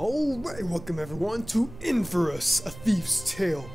Alright, welcome everyone to Inferos, A Thief's Tale.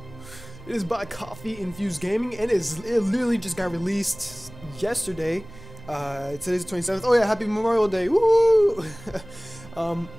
It is by Coffee Infused Gaming and is, it literally just got released yesterday. Uh, today's the 27th. Oh yeah, happy Memorial Day. Woo! um,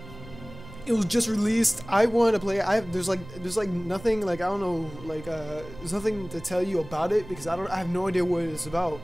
it was just released. I want to play. I have, there's like there's like nothing like I don't know like uh, there's nothing to tell you about it because I don't I have no idea what it's about.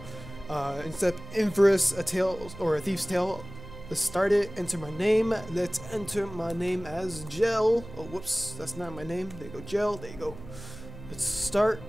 Uh, except Inferos, a tale or a thief's tale Let's start it, enter my name. Let's enter my name as Gel. Oh, whoops, that's not my name. There you go, Gel, there you go. Let's start.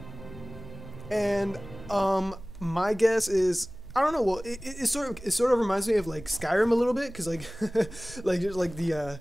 And, um, my guess is, I don't know, well, it, it, sort of, it sort of reminds me of, like, Skyrim a little bit, because, like, like, just, like, the, uh,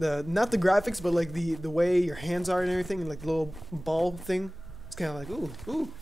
the, not the graphics, but, like, the, the way your hands are and everything, and, like, the little ball thing. It's kind of like, ooh, ooh.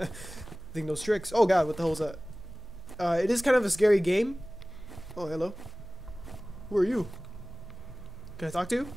I think those tricks. Oh, God, what the hell is that? Uh, it is kind of a scary game, Oh, hello. Who are you? Can I talk to you?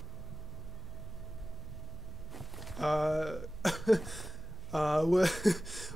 Uh, uh,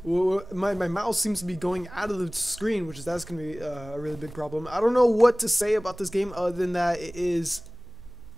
my, my mouse seems to be going out of the screen, which is that's going to be uh, a really big problem. I don't know what to say about this game other than that it is...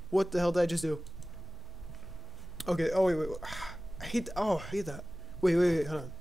What the hell did I just do? Okay, oh, wait, wait, wait. I hate, oh, I hate that. Wait, wait, wait, hold on.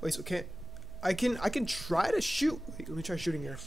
Wait, so can't... I can, I can try to shoot. Wait, let me try shooting here.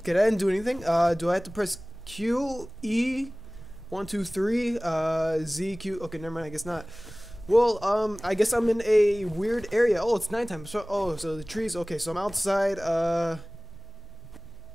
Okay, I didn't do anything. Uh, do I have to press Q, E, one, two, three, uh, Z, Q? Okay, never mind. I guess not. Well, um, I guess I'm in a weird area. Oh, it's nighttime. So, oh, so the trees. Okay, so I'm outside. Uh,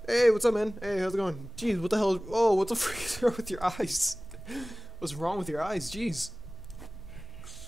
hey, what's up, man? Hey, how's it going? Jeez, what the hell? Oh, what the freak is wrong with your eyes? what's wrong with your eyes? Jeez.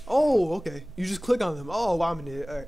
Oh, okay. You just click on them. Oh, wow, I'm an idiot. All right.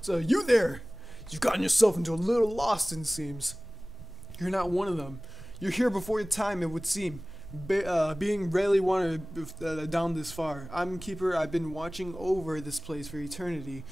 So you there? You've gotten yourself into a little lost, it seems. You're not one of them. You're here before your time, it would seem. Be, uh, being rarely wanted uh, down this far. I'm Keeper. I've been watching over this place for eternity.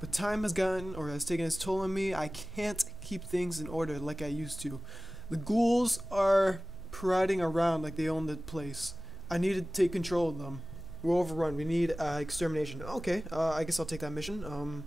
But time has gotten, or has taken its toll on me. I can't keep things in order like I used to. The ghouls are parading around like they own the place. I need to take control of them. We're overrun. We need uh, extermination. Okay, uh, I guess I'll take that mission. Um,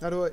how do I...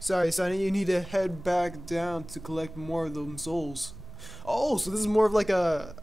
Sorry, Sonny, you need to head back down to collect more of them souls. Oh, so this is more of like a...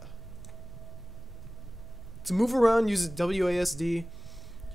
To move around, use WASD. You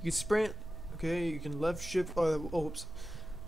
can sprint. Okay, you can left shift. Oh, oh, oops.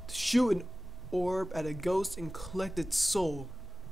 To shoot an orb at a ghost and collect its soul.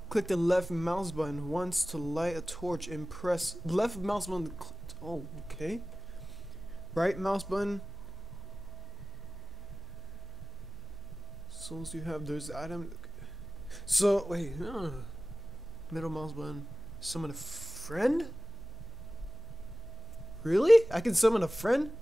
Click the left mouse button once to light a torch and press left mouse button. Oh, okay. Right mouse button souls you have, there's item. So wait, middle mouse button. Summon a friend. Really? I can summon a friend.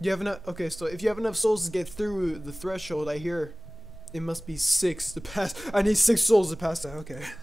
You have enough. Okay, so if you have enough souls to get through the threshold, I hear it must be six to pass. I need six souls to pass that. Okay.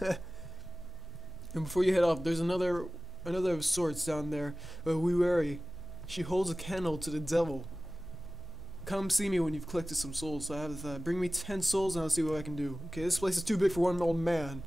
and before you head off, there's another another of sorts down there, but we wary. She holds a candle to the devil. Come see me when you've collected some souls. So I have that. Bring me 10 souls and I'll see what I can do. Okay, this place is too big for one old man.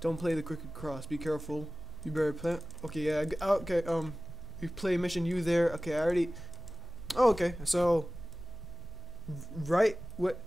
Don't play the crooked cross. Be careful. You better play. Okay, yeah. Oh, okay, um, you play mission. You there? Okay, I already. Oh, okay. So, right. What?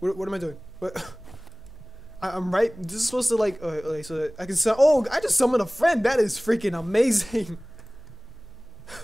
What? What am I doing? What? I, am right. This is supposed to like. Uh, okay, so I can. Oh, I just summoned a friend. That is freaking amazing.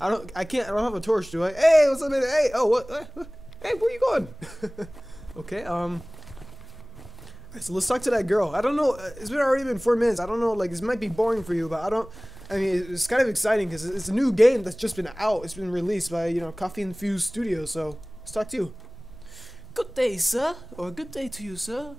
I don't. I can't. I don't have a torch, do I? Hey, what's up, man? Hey, oh, what? Hey, where you going? okay. Um. so let's talk to that girl. I don't know. Uh, it's been already been four minutes. I don't know. Like this might be boring for you, but I don't. I mean, it's kind of exciting because it's a new game that's just been out. It's been released by you know Coffee Infused Studio. So let's talk to you. Good day, sir. Or good day to you, sir.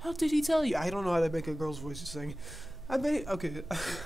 How did he tell you? I don't know how to make a girl's voice just saying. I bet. Okay.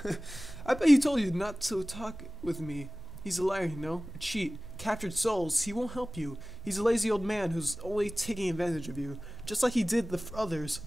I bet he told you not to talk with me. He's a liar, you know? A cheat. Captured souls. He won't help you. He's a lazy old man who's only taking advantage of you. Just like he did the others.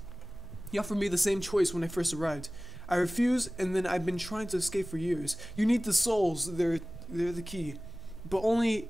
He offered me the same choice when I first arrived. I refused, and then I've been trying to escape for years. You need the souls. They're, they're the key. But only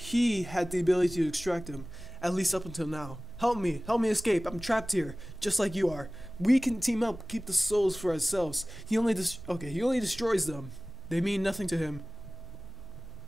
he had the ability to extract them. At least up until now. Help me. Help me escape. I'm trapped here. Just like you are. We can team up, keep the souls for ourselves. He only okay, he only destroys them. They mean nothing to him.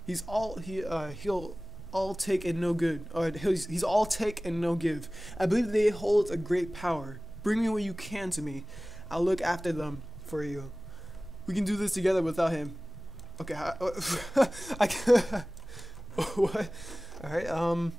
He's all he uh he'll all take and no good. Or he's, he's all take and no give. I believe they hold a great power. Bring me what you can to me. I'll look after them for you. We can do this together without him. Okay, I, I can. what? All right. Um.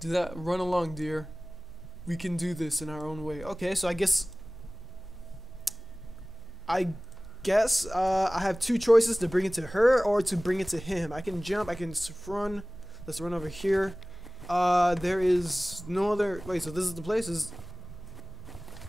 Do that. Run along, dear. We can do this in our own way. Okay, so I guess. I guess uh, I have two choices to bring it to her or to bring it to him. I can jump. I can run. Let's run over here. Uh, there is no other. Wait, so this is the place? Is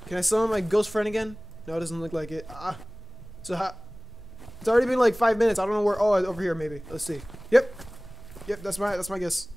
can I summon my ghost friend again? No, it doesn't look like it. Ah. So how? It's already been like five minutes. I don't know where. Oh, over here maybe. Let's see. Yep. Yep. That's my. That's my guess.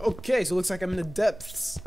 Okay, so it looks like I'm in the depths.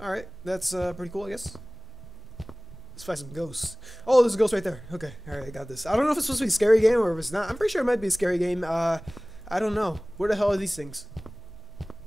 Alright, that's uh, pretty cool, I guess. Let's find some ghosts. Oh, there's a ghost right there. Okay, alright, I got this. I don't know if it's supposed to be a scary game or if it's not. I'm pretty sure it might be a scary game. Uh, I don't know. Where the hell are these things?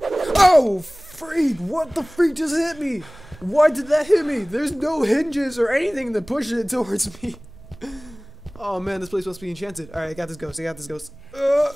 Oh, freak! What the freak just hit me? Why did that hit me? There's no hinges or anything to push it towards me. oh man, this place must be enchanted. Alright, I got this ghost. I got this ghost. Uh,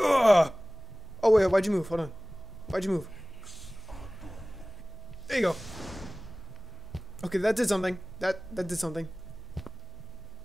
uh. Oh wait, why'd you move? Hold on. Why'd you move? There you go. Okay, that did something. That that did something.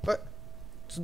What? So,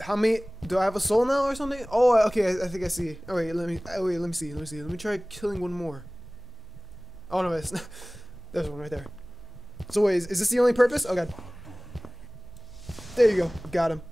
how many? Do I have a soul now or something? Oh, okay. I, I think I see. Oh wait, let me. Oh wait, let me see. Let me see. Let me try killing one more. Oh no, there's one right there. So wait, is, is this the only purpose? Oh god. There you go. Got him.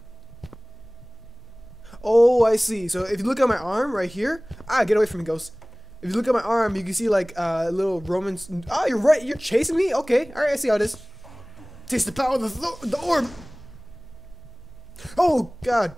Oh, I see. So if you look at my arm right here, ah, get away from me, ghost. If you look at my arm, you can see like uh, little Romans. Oh, you're right. You're chasing me. Okay. All right. I see how it is. Taste the power of the, the orb. Oh God.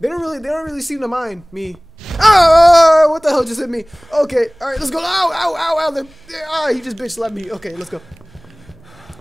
They don't really. They don't really seem to mind me. Ah! What the hell just hit me? Okay. All right. Let's go. Ow! Ow! Ow! Ow! Ah! He just bitch slapped me. Okay. Let's go.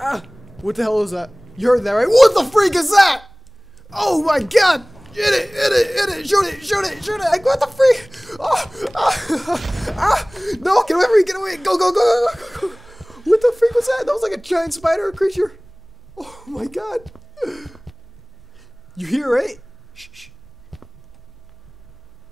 Ah! What the hell is that? You heard that right? What the freak is that? Oh my God! Hit it, hit it, hit it, shoot it, shoot it, shoot it. Got the freak. Oh, ah, ah, no, get away from me, get away. Go, go, go, go, go, go. What the freak was that? That was like a giant spider creature. Oh my god. You hear it, right? Shh, shh.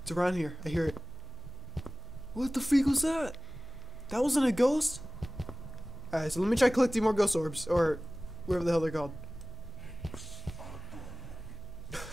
It's around here. I hear it. What the freak was that? That wasn't a ghost? Alright, so let me try collecting more ghost orbs. Or whatever the hell they're called.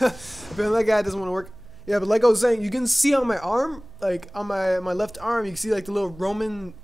Apparently that guy doesn't want to work. Yeah, but like I was saying, you can see on my arm, like on my my left arm, you can see like the little Roman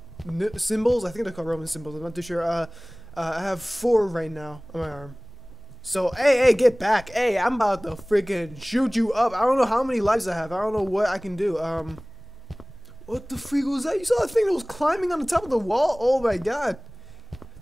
symbols. I think they're called Roman symbols. I'm not too sure. Uh, uh, I have four right now on my arm. So hey, hey, get back! Hey, I'm about to freaking shoot you up. I don't know how many lives I have. I don't know what I can do. Um, what the freak was that? You saw that thing that was climbing on the top of the wall? Oh my god,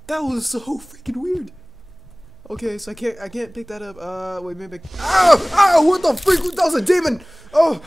that was so freaking weird. Okay, so I can't I can't pick that up. Uh, wait, maybe. Ow! Ow! What the freak? That was a demon. Oh.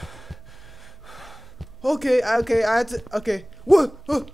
Okay, okay, I had to. Okay. What? What?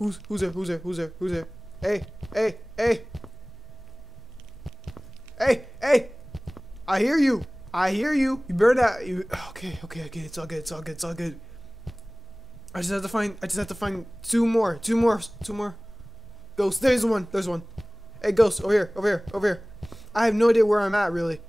Who's who's there? Who's there? Who's there? Who's there? Hey, hey, hey. Hey, hey. I hear you. I hear you. You better not. You. Okay, okay, okay. It's all good. It's all good. It's all good. I just have to find. I just have to find two more. Two more. Two more. Ghost, there's one. There's one. Hey, Ghost, over here, over here, over here. I have no idea where I'm at, really.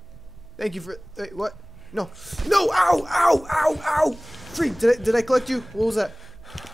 Thank you for. Wait, what? No. No! Ow! Ow! Ow! Ow! Freak! Did I, did I collect you? What was that?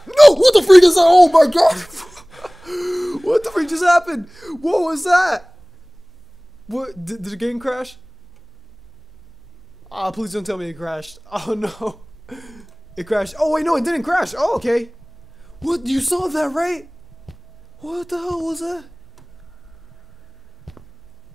No! What the freak is that? Oh my god! what the freak just happened? What was that? What? Did, did the game crash? Ah, oh, please don't tell me it crashed. Oh no. It crashed. Oh wait, no, it didn't crash. Oh, okay. What? You saw that, right? What the hell was that?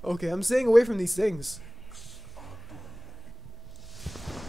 Okay, I'm staying away from these things.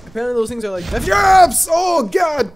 Apparently those things are like death traps! Oh god!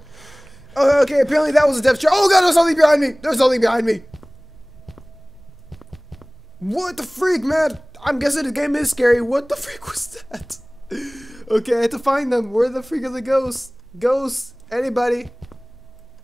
Oh, okay, apparently that was a death trap. Oh god, there's something behind me! There's something behind me! What the freak, man? I'm guessing the game is scary. What the freak was that? okay, I have to find them. Where the freak are the ghosts? Ghosts? Anybody?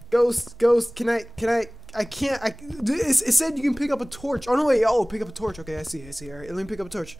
Ghost, ghost, can I, can I, I can't. I, it, said you can pick up a torch. Oh no, wait. Oh, pick up a torch. Okay, I see. I see. All right, let me pick up a torch.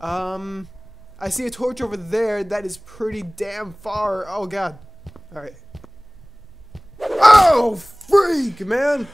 Um, I see a torch over there. That is pretty damn far. Oh god. All right. Oh freak, man.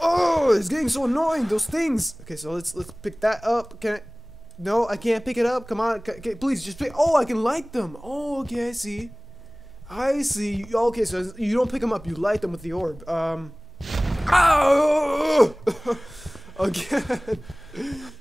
Oh, it's getting so annoying. Those things. Okay, so let's let's pick that up. Can I? No, I can't pick it up. Come on, c- please just pick. Oh, I can light them. Oh, okay, I see. I see. Okay, so you don't pick them up. You light them with the orb. Um. Oh! Again.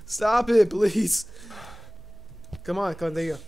Stop it, please. Come on, come on. There you go.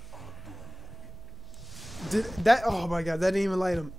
Did that? Oh my god, that didn't even light him.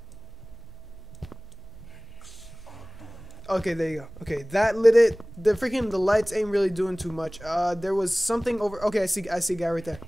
Okay, there you go. Okay, that lit it. The freaking the lights ain't really doing too much. Uh, there was something over. Okay, I see. I see guy right there.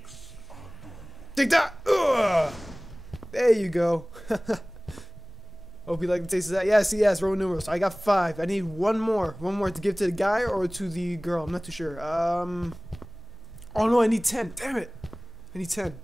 Take that. Ugh. There you go. Hope you like the taste of that. Yes, yes, Roman numerals. I got five. I need one more. One more to give to the guy or to the girl. I'm not too sure. Um. Oh no, I need ten. Damn it. I need ten.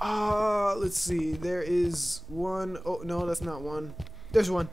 Uh, let's see. There is one. Oh no, that's not one. There's one.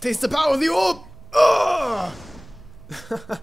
Taste the power of the orb! Ugh!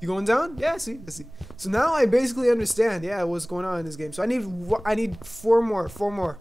you going down? Yeah, I see, I see. So now I basically understand, yeah, what's going on in this game. So I need, I need four more, four more.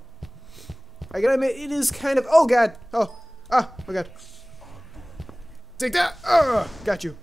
I gotta admit, it is kind of, oh god, oh, ah, oh god. Take that! Ugh! Got you.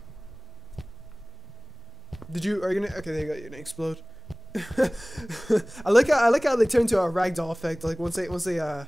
Did you, are you gonna, okay, there you go, you're gonna explode. I like how, I like how they turn to a ragdoll effect, like once they, once they, uh,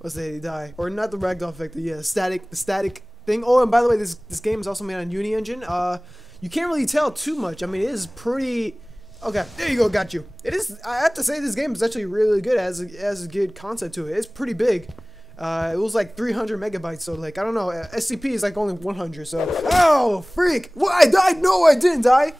let's they die, or not the ragdoll effect, the yeah, static, the static thing. Oh, and by the way, this this game is also made on Unity Engine. Uh, you can't really tell too much. I mean, it is pretty. Okay, there you go, got you. It is. I have to say, this game is actually really good. As a, as a good concept to it. It's pretty big. Uh, it was like 300 megabytes, so like I don't know. SCP is like only 100. So oh freak! What? I died? No, I didn't die.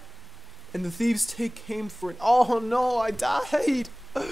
And the thieves take came for it. Oh no, I died.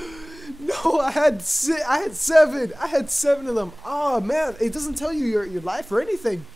No, I had si I had seven. I had seven of them. Oh man, it doesn't tell you your your life or anything.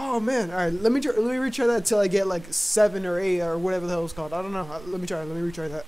Oh man, all right. Let me let me retry that until I get like seven or eight or whatever the hell it's called. I don't know. Uh, let me try. Let me retry that.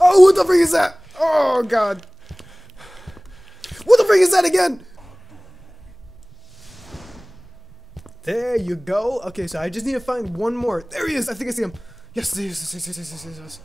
Oh, what the freak is that? Oh god. What the freak is that again? There you go. Okay, so I just need to find one more. There he is. I think I see him. Yes, yes, yes, yes, yes, yes, yes.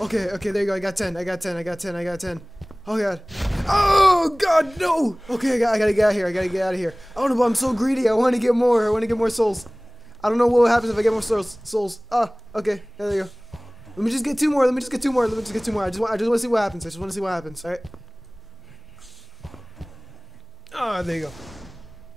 Okay, okay, there you go. I got 10. I got 10. I got 10. I got 10. Oh, God. Oh, God, no. Okay, I, got, I gotta get out of here. I gotta get out of here. I don't know, but I'm so greedy. I want to get more. I want to get more souls. I don't know what happens if I get more souls. Souls. Ah, okay. There you go. Let me just get two more. Let me just get two more. Let me just get two more. I just want, I just want to see what happens. I just want to see what happens. All right. Ah, oh, there you go.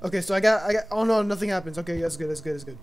Okay, so I got, I got. Oh no, nothing happens. Okay, that's good. That's good. That's good.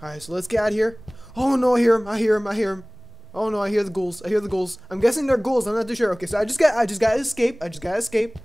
All right, so let's get out of here. Oh no, I hear him. I hear him. I hear him. Oh no, I hear the ghouls. I hear the ghouls. I'm guessing they're ghouls. I'm not too sure. Okay, so I just got I just gotta escape. I just gotta escape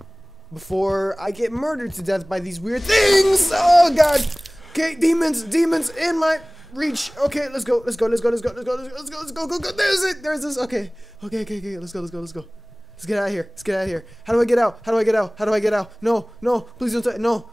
before I get murdered to death by these weird things. Oh god. Okay, demons, demons in my reach. Okay, let's go. Let's go. Let's go. Let's go. Let's go. Let's go. Let's go. Go. Go. There's it. There's this. Okay. Okay. Okay. Okay. Let's go. Let's go. Let's go. Let's get out of here. Let's get out of here. How do I get out? How do I get out? How do I get out? No. No. Please don't. No.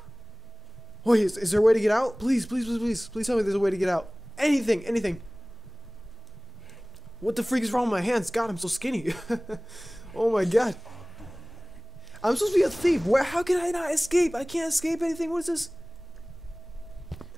Wait. Is, is there a way to get out? Please. Please. Please. Please. Please tell me there's a way to get out. Anything. Anything. What the freak is wrong with my hands? God, I'm so skinny. oh my god. I'm supposed to be a thief. Where? How can I not escape? I can't escape anything. What is this?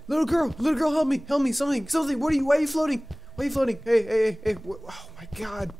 Little girl, little girl, help me, help me, something, something. What are you? Why are you floating? Why are you floating? Hey, hey, hey, hey. Oh my god.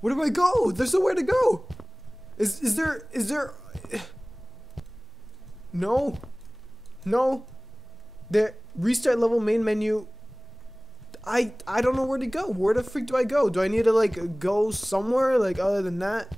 Where do I go? There's nowhere to go. Is is there? Is there? No. No. There. Restart level main menu. I I don't know where to go. Where the freak do I go? Do I need to like go somewhere like other than that?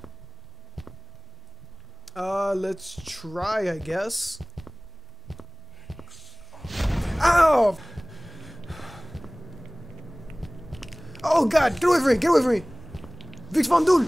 Uh, let's try, I guess. Ow! Oh god, get away from me, get away from me! Vix Von Doom!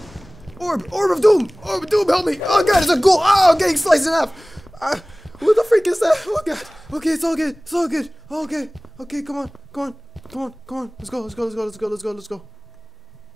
Orb, Orb of Doom! Orb of Doom, help me! Oh god, it's a ghoul! Oh, I'm getting sliced in half! Uh, what the freak is that? Oh god! Okay, it's all good, it's all good. Okay, okay, come on, come on. Come on, come on. Let's go, let's go, let's go, let's go, let's go, let's go.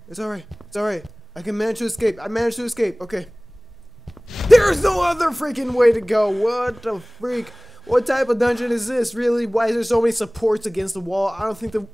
It's alright. It's alright. I can manage to escape. I managed to escape. Okay. There's no other freaking way to go. What the freak? What type of dungeon is this? Really? Why is there so many supports against the wall? I don't think the...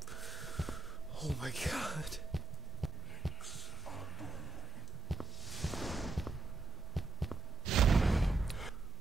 Oh my god.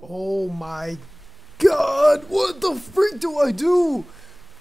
Oh my god. What the freak do I do?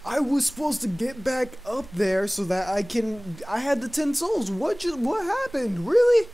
I was supposed to get back up there so that I can. I had the ten souls. What just? What happened? Really?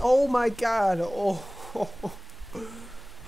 Oh my god. Oh.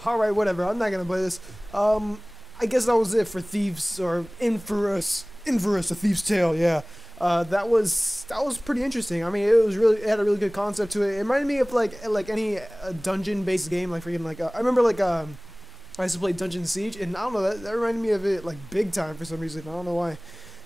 All right, whatever. I'm not gonna play this. Um, I guess that was it for thieves or infamous, Inferos, A Thief's Tale. Yeah, uh, that was that was pretty interesting. I mean, it was really it had a really good concept to it. It reminded me of like like any uh, dungeon based game, like freaking like uh, I remember like um, I used to play Dungeon Siege, and I don't know that, that reminded me of it like big time for some reason. I don't know why.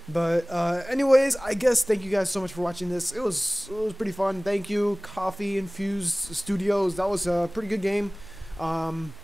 But uh, anyways, I guess thank you guys so much for watching this. It was it was pretty fun. Thank you, Coffee Infused Studios. That was a pretty good game. Um,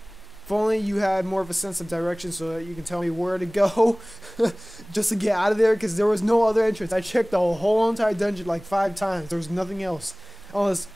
if only you had more of a sense of direction so that you can tell me where to go just to get out of there because there was no other entrance. I checked the whole entire dungeon like five times. There was nothing else. Unless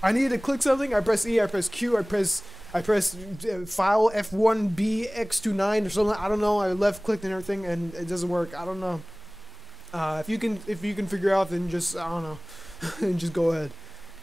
I needed to click something, I press E, I press Q, I press I press uh, file F1B X29 or something. I don't know. I left clicked and everything and it doesn't work. I don't know. Uh, if you can if you can figure out then just I don't know and just go ahead.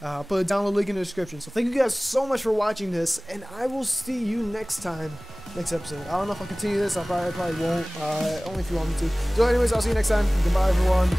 Uh, put a download link in the description. So thank you guys so much for watching this, and I will see you next time, next episode. I don't know if I'll continue this. I probably, probably won't. Uh, only if you want me to. So anyways, I'll see you next time. Goodbye, everyone.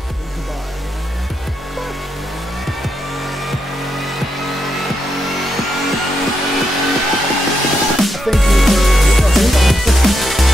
goodbye. thank you for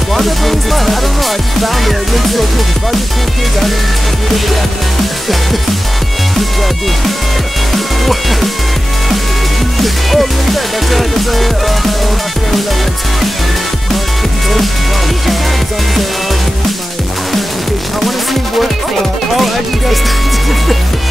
Why am I being fun? I don't know, I just found it, it looks so cool. Why I cool kids? I didn't even do it. This is what I do. oh, look at that, that's a, that's a, uh, my own, I forget what that was. I want to see what, uh, oh, I just got